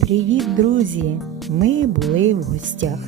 Привіт, друзі! Ми були в гостях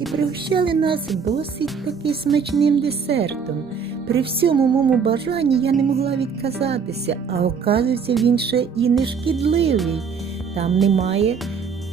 і пригощали нас досить таки смачним десертом. При всьому моєму бажанні я не могла відказатися, а оказується, він ще і не шкідливий. Там немає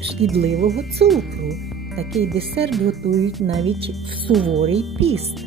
шкідливого цукру. Такий десерт готують навіть в суворий піст.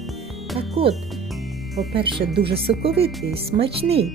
Так от, по-перше, дуже соковитий, смачний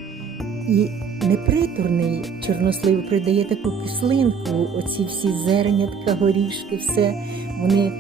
і непритурний. Чорнослив придає таку кислинку, оці всі зернятка, горішки, все. Вони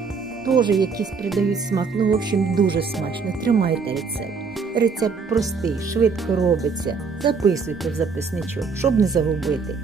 теж якісь придають смак. Ну, в общем, дуже смачно. Тримайте рецепт. Рецепт простий, швидко робиться. Записуйте в записничок, щоб не загубити.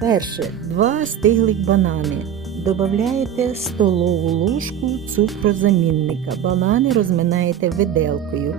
Перше, два стиглих банани. Добавляєте столову ложку цукрозамінника. Банани розминаєте виделкою.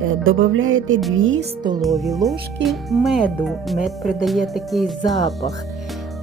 Е, Добавляєте 2 столові ложки меду. Мед придає такий запах.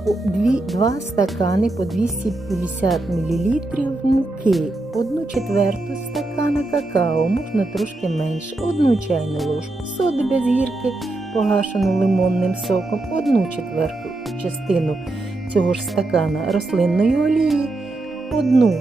О, Дві, два стакани по 250 мл муки, одну четверту стакана какао, можна трошки менше, одну чайну ложку соди без гірки, погашену лимонним соком, одну четверту частину цього ж стакана рослинної олії, одну,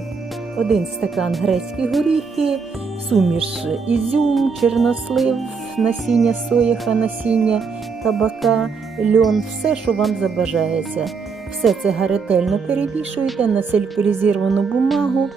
один стакан грецькі горіхи, суміш ізюм, чорнослив, насіння соєха, насіння кабака, льон, все, що вам забажається. Все це ретельно перемішуєте на сельфорізіровану бумагу,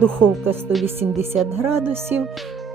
духовка 180 градусів,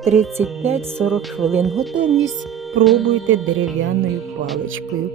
35-40 хвилин. Готовність пробуйте дерев'яною паличкою.